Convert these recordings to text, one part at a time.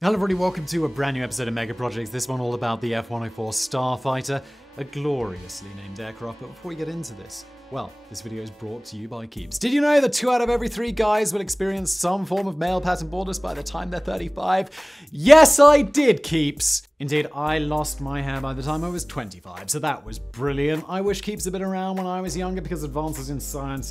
Hello everybody, welcome to a brand new episode of Mega Projects. This one all about the F-104 Starfighter, a gloriously named aircraft. But before we get into this, well, this video is brought to you by Keeps. Did you know that two out of every three guys will experience some form of male pattern baldness by the time they're 35? Yes, I did, Keeps! Indeed, I lost my hair by the time I was 25, so that was brilliant. I wish Keeps had been around when I was younger because advances in science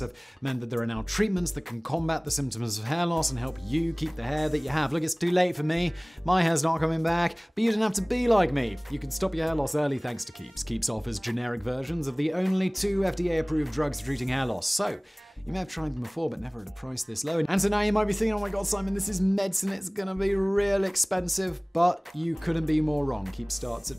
have meant that there are now treatments that can combat the symptoms of hair loss and help you keep the hair that you have. Look, it's too late for me. My hair's not coming back, but you didn't have to be like me. You can stop your hair loss early thanks to Keeps. Keeps offers generic versions of the only two FDA approved drugs for treating hair loss. So, you may have tried them before, but never at a price this low. And so now you might be thinking, oh my god, Simon, this is medicine. It's gonna be real expensive. But you couldn't be more wrong. Keep starts at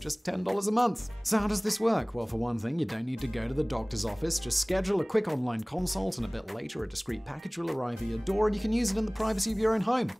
just $10 a month. So how does this work? Well, for one thing, you don't need to go to the doctor's office. Just schedule a quick online consult, and a bit later, a discreet package will arrive at your door, and you can use it in the privacy of your own home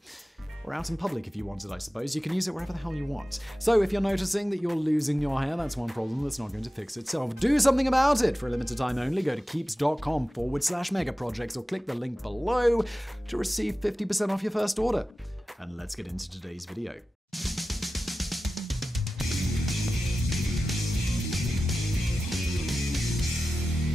or out in public if you wanted, I suppose. You can use it wherever the hell you want. So if you're noticing that you're losing your hair, that's one problem that's not going to fix itself. Do something about it. For a limited time only, go to keeps.com forward slash mega projects or click the link below to receive 50% off your first order. And let's get into today's video.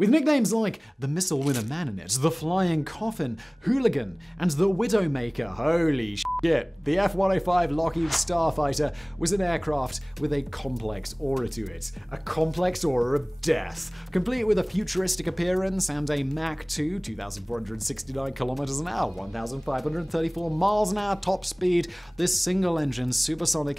With nicknames like the Missile with a Man in It, the Flying Coffin, Hooligan, and the Widowmaker, holy shit, the F 105 Lockheed Starfighter was an aircraft with a complex aura to it. A complex aura of death, complete with a futuristic appearance and a Mach 2, 2,469 kilometers an hour, 1,534 miles an hour top speed. This single engine supersonic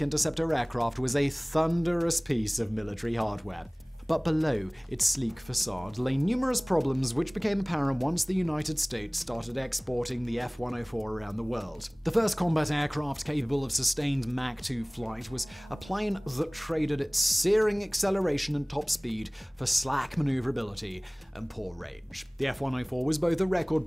interceptor aircraft was a thunderous piece of military hardware. But below its sleek facade lay numerous problems which became apparent once the United States started exporting the F 104 around the world. The first combat aircraft capable of sustained Mach 2 flight was a plane that traded its searing acceleration and top speed for slack maneuverability and poor range. The F 104 was both a record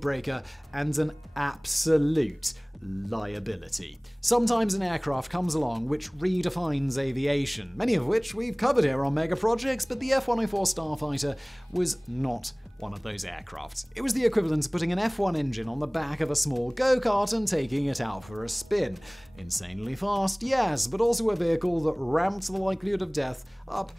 breaker and an absolute liability. Sometimes an aircraft comes along which redefines aviation, many of which we've covered here on Mega Projects, but the F 104 Starfighter was not one of those aircrafts. It was the equivalent to putting an F1 engine on the back of a small go kart and taking it out for a spin. Insanely fast, yes, but also a vehicle that ramped the likelihood of death up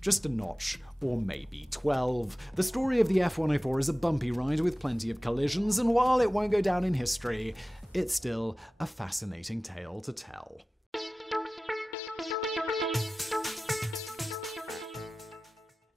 just a notch, or maybe 12. The story of the F 104 is a bumpy ride with plenty of collisions, and while it won't go down in history, it's still a fascinating tale to tell.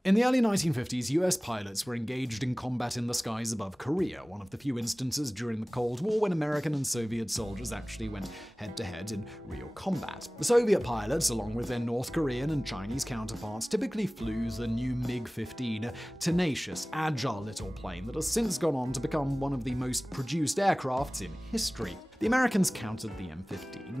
In the early 1950s, US pilots were engaged in combat in the skies above Korea, one of the few instances during the Cold War when American and Soviet soldiers actually went head to head in real combat. The Soviet pilots, along with their North Korean and Chinese counterparts, typically flew the new MiG 15, a tenacious, agile little plane that has since gone on to become one of the most produced aircrafts in history. The Americans countered the MiG 15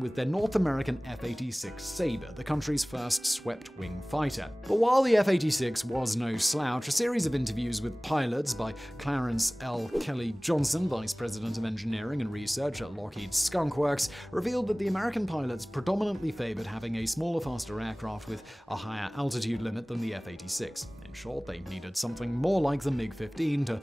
with their North American F 86 Sabre, the country's first swept wing fighter. But while the F 86 was no slouch, a series of interviews with pilots by Clarence L. Kelly Johnson, Vice President of Engineering and Research at Lockheed Skunk Works, revealed that the American pilots predominantly favored having a smaller, faster aircraft with a higher altitude limit than the F 86. In short, they needed something more like the MiG 15 to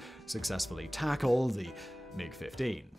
successfully tackle the MiG 15.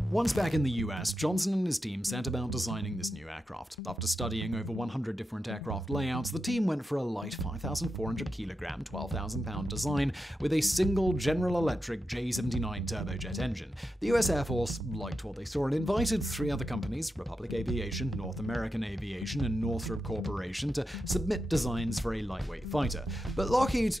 Once back in the US, Johnson and his team set about designing this new aircraft. After studying over 100 different aircraft layouts, the team went for a light 5,400 kilogram, 12,000 pound design with a single General Electric J79 turbojet engine. The US Air Force liked what they saw and invited three other companies, Republic Aviation, North American Aviation, and Northrop Corporation, to submit designs for a lightweight fighter. But Lockheed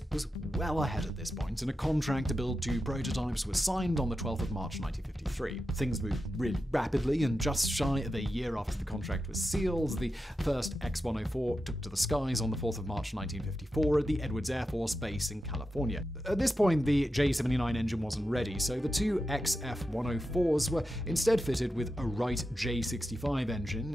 was well ahead at this point, and a contract to build two prototypes was signed on the 12th of March 1953. Things moved really rapidly, and just shy of a year after the contract was sealed, the first X 104 took to the skies on the 4th of March 1954 at the Edwards Air Force Base in California. At this point, the J 79 engine wasn't ready, so the two XF 104s were instead fitted with a Wright J 65 engine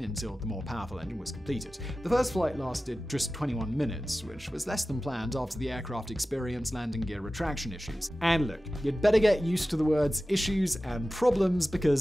until the more powerful engine was completed. The first flight lasted just 21 minutes, which was less than planned after the aircraft experienced landing gear retraction issues. And look, you'd better get used to the words issues and problems because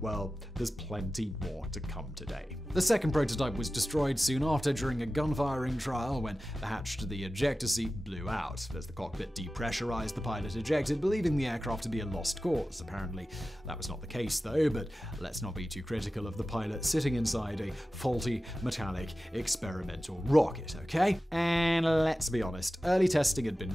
well, there's plenty more to come today. The second prototype was destroyed soon after during a gunfiring trial when the hatch to the ejector seat blew out. As the cockpit depressurized, the pilot ejected, believing the aircraft to be a lost cause. Apparently, that was not the case though, but let's not be too critical of the pilot sitting inside a faulty metallic experimental rocket, okay? And let's be honest, early testing had been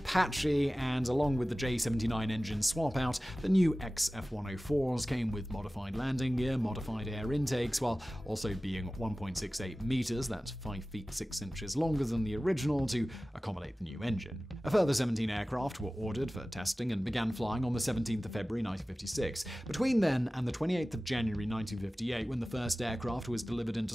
patchy, and along with the J79 engine swap out, the new XF104s came with modified landing gear, modified air intakes, while also being 1.68 meters, that's 5 feet 6 inches longer than the original, to accommodate the new engine. A further 17 aircraft were ordered for testing and began flying on the 17th of February 1956. Between then and the 28th of January 1958, when the first aircraft was delivered into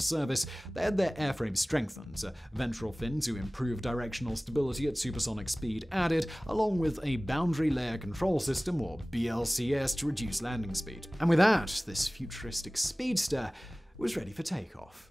service, they had their airframe strengthened, a ventral fin to improve directional stability at supersonic speed added, along with a boundary layer control system, or BLCS, to reduce landing speed. And with that, this futuristic speedster was ready for takeoff.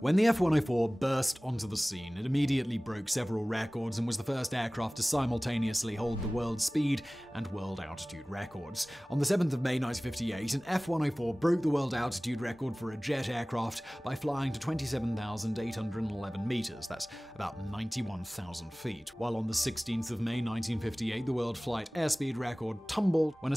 When the F 104 burst onto the scene, it immediately broke several records and was the first aircraft to simultaneously hold the world speed and world altitude records. On the 7th of May 1958, an F 104 broke the world altitude record for a jet aircraft by flying to 27,811 meters, that's about 91,000 feet. While on the 16th of May 1958, the world flight airspeed record tumbled when a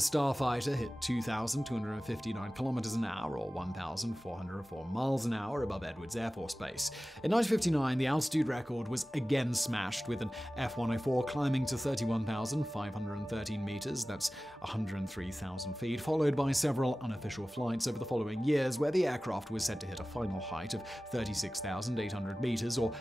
starfighter hit 2,259 kilometers an hour or 1,404 miles an hour above Edwards Air Force Base. In 1959, the altitude record was again smashed with an F 104 climbing to 31,513 meters, that's 103,000 feet, followed by several unofficial flights over the following years where the aircraft was said to hit a final height of 36,800 meters or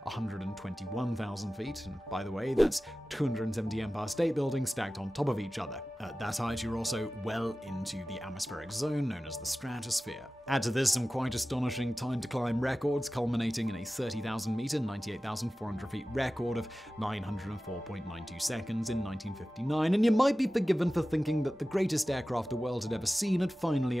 121,000 feet. And by the way, that's 270 Empire State Buildings stacked on top of each other. At that height, you're also well into the atmospheric zone known as the stratosphere. Add to this some quite astonishing time to climb records, culminating in a 30,000 meter, 98,400 feet record of 904.92 seconds in 1959, and you might be forgiven for thinking that the greatest aircraft the world had ever seen had finally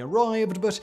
arrived, but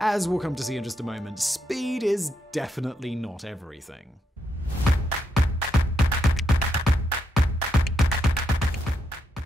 as we'll come to see in just a moment, speed is definitely not everything.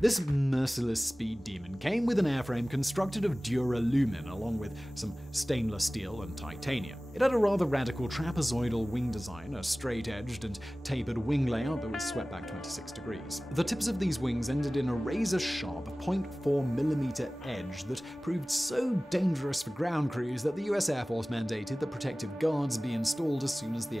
This merciless speed demon came with an airframe constructed of duralumin along with some stainless steel and titanium. It had a rather radical trapezoidal wing design, a straight-edged and tapered wing layout that was swept back 26 degrees. The tips of these wings ended in a razor-sharp 0.4mm edge that proved so dangerous for ground crews that the US Air Force mandated that protective guards be installed as soon as the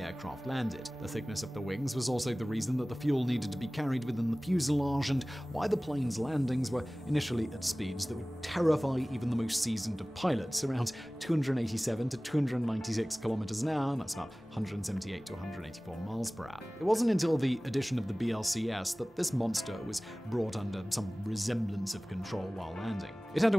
aircraft landed. The thickness of the wings was also the reason that the fuel needed to be carried within the fuselage and why the plane's landings were initially at speeds that would terrify even the most seasoned of pilots, around 287 to 296 kilometers an hour, that's about 178 to 184 miles per hour. It wasn't until the addition of the BLCS that this monster was brought under some resemblance of control while landing. It had a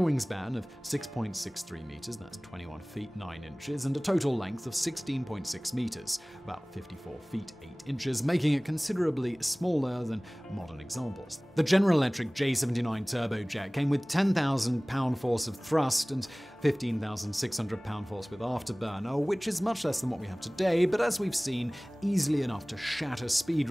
wingspan of 6.63 meters, that's 21 feet 9 inches, and a total length of 16.6 meters, about 54 feet 8 inches, making it considerably smaller than modern examples. The General Electric J79 turbojet came with 10,000 pound force of thrust and 15,600 pound force with afterburner, which is much less than what we have today, but as we've seen, easily enough to shatter speed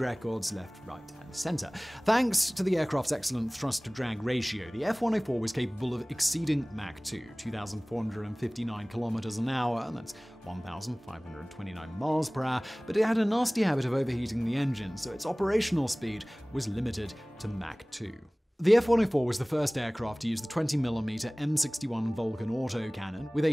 records left, right, and center. Thanks to the aircraft's excellent thrust to drag ratio, the F 104 was capable of exceeding Mach 2, 2,459 kilometers an hour, that's 1,529 miles per hour, but it had a nasty habit of overheating the engine, so its operational speed was limited to Mach 2. The F-104 was the first aircraft to use the 20mm M61 Vulcan autocannon with a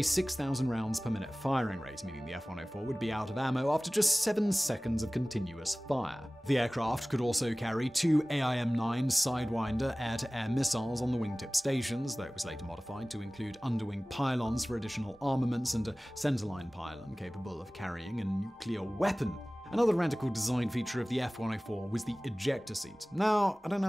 6,000 rounds per minute firing rate, meaning the F-104 would be out of ammo after just 7 seconds of continuous fire. The aircraft could also carry two AIM-9 Sidewinder air-to-air missiles on the wingtip stations, though it was later modified to include underwing pylons for additional armaments and a centerline pylon capable of carrying a nuclear weapon. Another radical design feature of the F-104 was the ejector seat. Now, I don't know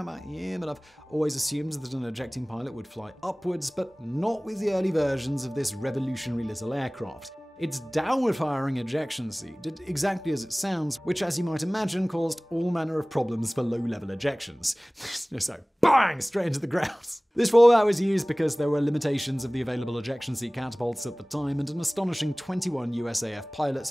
about you, but I've always assumed that an ejecting pilot would fly upwards, but not with the early versions of this revolutionary little aircraft. Its downward firing ejection seat did exactly as it sounds, which, as you might imagine, caused all manner of problems for low level ejections. so, bang, straight into the ground. This format was used because there were limitations of the available ejection seat catapults at the time, and an astonishing 21 USAF pilots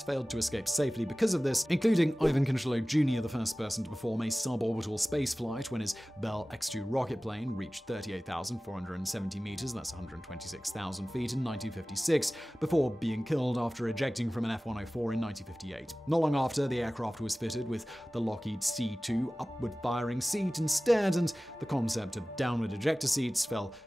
failed to escape safely because of this, including Ivan Kincheloe Jr., the first person to perform a suborbital spaceflight when his Bell X-2 rocket plane reached 38,470 meters, that's 126,000 feet, in 1956, before being killed after ejecting from an F-104 in 1958. Not long after, the aircraft was fitted with the Lockheed C-2 upward-firing seat instead, and the concept of downward ejector fell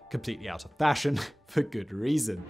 completely out of fashion for good reason.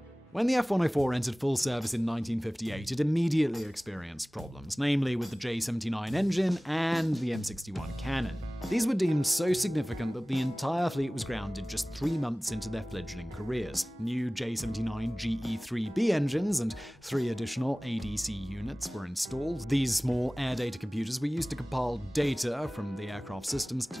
When the F-104 entered full service in 1958, it immediately experienced problems, namely with the J-79 engine and the M61 cannon. These were deemed so significant that the entire fleet was grounded just three months into their fledgling careers. New J-79 GE-3B engines and three additional ADC units were installed. These small air data computers were used to compile data from the aircraft systems to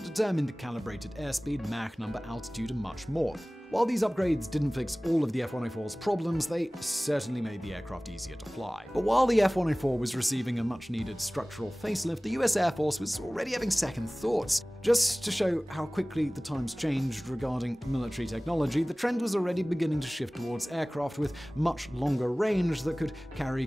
determine the calibrated airspeed, Mach number, altitude, and much more. While these upgrades didn't fix all of the F-104's problems, they certainly made the aircraft easier to fly. But while the F-104 was receiving a much-needed structural facelift, the US Air Force was already having second thoughts. Just to show how quickly the times changed regarding military technology, the trend was already beginning to shift towards aircraft with much longer range that could carry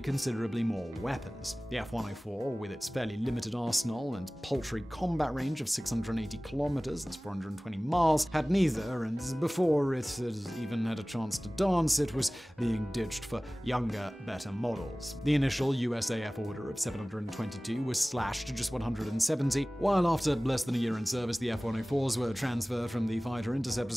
considerably more weapons. The F-104, with its fairly limited arsenal and paltry combat range of 680 kilometers, that's 420 miles, had neither, and before it even had a chance to dance, it was being ditched for younger, better models. The initial USAF order of 722 was slashed to just 170, while after less than a year in service, the F-104s were transferred from the fighter interceptor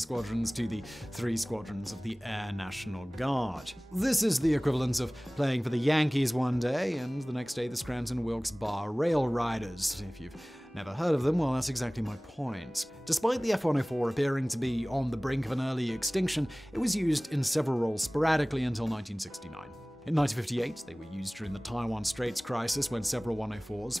squadrons to the three squadrons of the Air National Guard. This is the equivalent of playing for the Yankees one day, and the next day the Scranton Wilkes Barre Rail Riders, if you've Never heard of them? Well, that's exactly my point. Despite the F-104 appearing to be on the brink of an early extinction, it was used in several roles sporadically until 1969. In 1958, they were used during the Taiwan Straits crisis when several 104s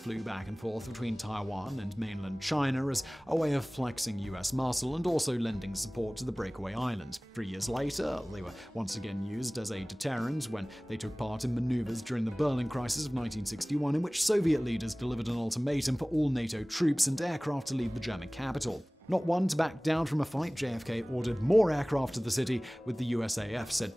flew back and forth between Taiwan and mainland China as a way of flexing US muscle and also lending support to the breakaway island. Three years later, they were once again used as a deterrent when they took part in maneuvers during the Berlin crisis of 1961, in which Soviet leaders delivered an ultimatum for all NATO troops and aircraft to leave the German capital. Not one to back down from a fight, JFK ordered more aircraft to the city, with the USAF said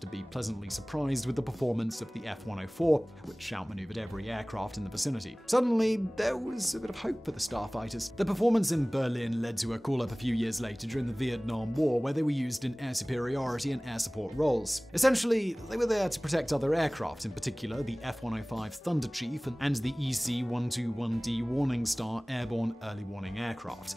to be pleasantly surprised with the performance of the F 104, which outmaneuvered every aircraft in the vicinity. Suddenly, there was a bit of hope for the starfighters. The performance in Berlin led to a call up a few years later during the Vietnam War, where they were used in air superiority and air support roles. Essentially, they were there to protect other aircraft, in particular the F 105 Thunderchief and the EC 121D Warning Star airborne early warning aircraft.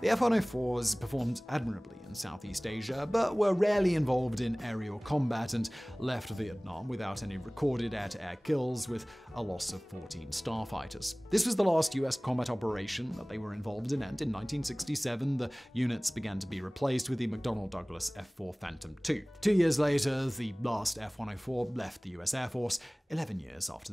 The F 104 performed admirably in Southeast Asia, but were rarely involved in aerial combat and left Vietnam without any recorded air to air kills, with a loss of 14 starfighters. This was the last US combat operation that they were involved in, and in 1967, the units began to be replaced with the McDonnell Douglas F 4 Phantom II. Two years later, the last F 104 left the US Air Force, 11 years after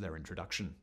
their introduction.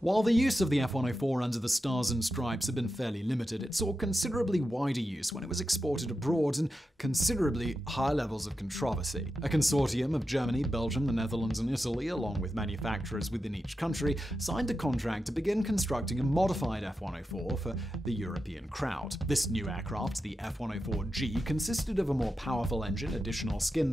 While the use of the F-104 under the Stars and Stripes had been fairly limited, it saw considerably wider use when it was exported abroad and considerably higher levels of controversy. A consortium of Germany, Belgium, the Netherlands, and Italy, along with manufacturers within each country, signed a contract to begin constructing a modified F-104 for the European crowd. This new aircraft, the F-104G, consisted of a more powerful engine, additional skin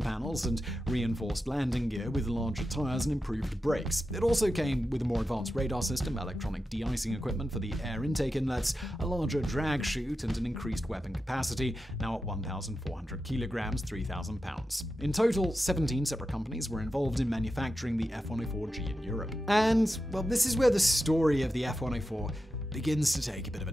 panels, and reinforced landing gear with larger tires and improved brakes. It also came with a more advanced radar system system, electronic de-icing equipment for the air intake inlets, a larger drag chute, and an increased weapon capacity, now at 1,400 kilograms, 3,000 pounds. In total, 17 separate companies were involved in manufacturing the F-104G in Europe. And, well, this is where the story of the F-104 begins to take a bit of a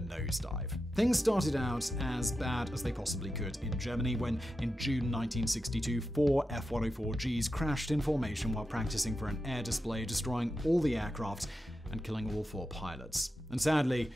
nosedive. Things started out as bad as they possibly could in Germany when, in June 1962, four F 104Gs crashed in formation while practicing for an air display, destroying all the aircraft and killing all four pilots. And sadly,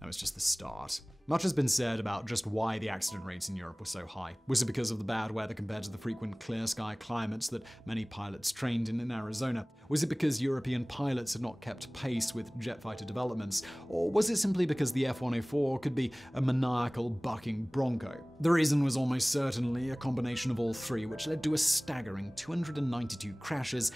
that was just the start. Much has been said about just why the accident rates in Europe were so high. Was it because of the bad weather compared to the frequent clear sky climates that many pilots trained in in Arizona? Was it because European pilots had not kept pace with jet fighter developments? Or was it simply because the F 104 could be a maniacal, bucking Bronco? The reason was almost certainly a combination of all three, which led to a staggering 292 crashes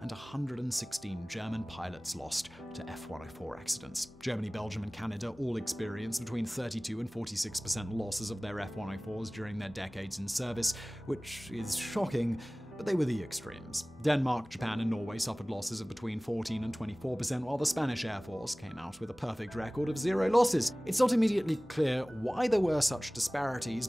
and 116 German pilots lost to F 104 accidents. Germany, Belgium, and Canada all experienced between 32 and 46% losses of their F 104s during their decades in service, which is shocking but they were the extremes. Denmark, Japan, and Norway suffered losses of between 14 and 24%, while the Spanish Air Force came out with a perfect record of zero losses. It's not immediately clear why there were such disparities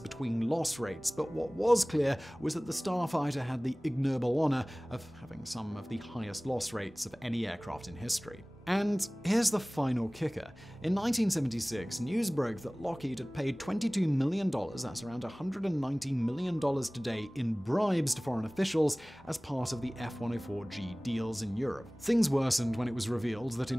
between loss rates, but what was clear was that the Starfighter had the ignoble honor of having some of the highest loss rates of any aircraft in history. And here's the final kicker. In 1976, news broke that Lockheed had paid $22 million, that's around $190 million today, in bribes to foreign officials as part of the F 104G deals in Europe. Things worsened when it was revealed that in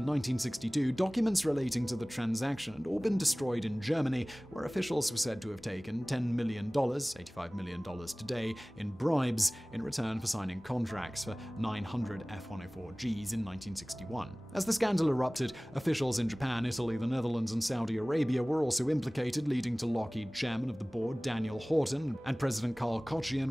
1962, documents relating to the transaction had all been destroyed in Germany, where officials were said to have taken $10 million, $85 million today, in bribes in return for signing contracts for 900 F 104Gs in 1961. As the scandal erupted, officials in Japan, Italy, the Netherlands, and Saudi Arabia were also implicated, leading to Lockheed chairman of the board Daniel Haughton and President Carl Kotchian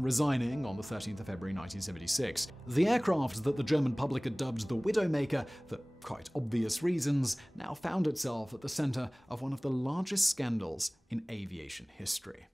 resigning on the 13th of February 1976. The aircraft that the German public had dubbed the Widowmaker, for quite obvious reasons, now found itself at the center of one of the largest scandals in aviation history.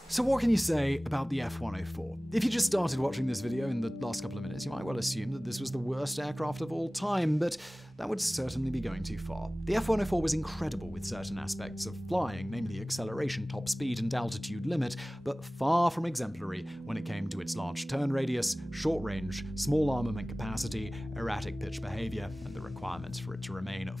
So what can you say about the F-104? If you just started watching this video in the last couple of minutes, you might well assume that this was the worst aircraft of all time, but that would certainly be going too far. The F-104 was incredible with certain aspects of flying, namely acceleration, top speed, and altitude limit, but far from exemplary when it came to its large turn radius, short range, small armament capacity, erratic pitch behavior, and the requirements for it to remain at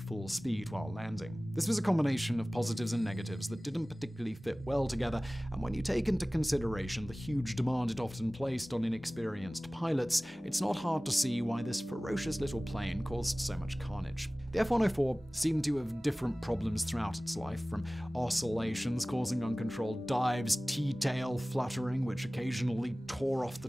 full speed while landing. This was a combination of positives and negatives that didn't particularly fit well together, and when you take take into consideration the huge demand it often placed on inexperienced pilots, it's not hard to see why this ferocious little plane caused so much carnage. The F 104 seemed to have different problems throughout its life, from oscillations causing uncontrolled dives, T tail fluttering, which occasionally tore off the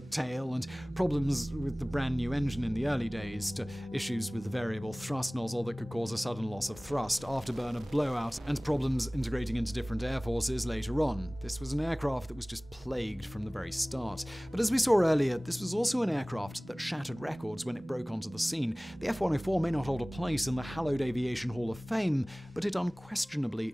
tail, and problems with the brand new engine in the early days, to issues with the variable thrust nozzle that could cause a sudden loss of thrust, afterburner blowout, and problems integrating into different air forces later on. This was an aircraft that was just plagued from the very start. But as we saw earlier, this was also an aircraft that shattered records when it broke onto the scene. The F 104 may not hold a place in the hallowed Aviation Hall of Fame, but it unquestionably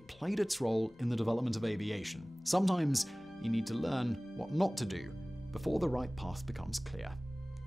played its role in the development of aviation. Sometimes you need to learn what not to do before the right path becomes clear.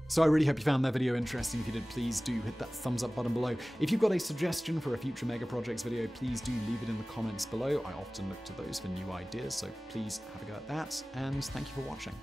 So I really hope you found that video interesting. If you did, please do hit that thumbs up button below. If you've got a suggestion for a future Mega Projects video, please do leave it in the comments below. I often look to those for new ideas, so please have a go at that, and thank you for watching.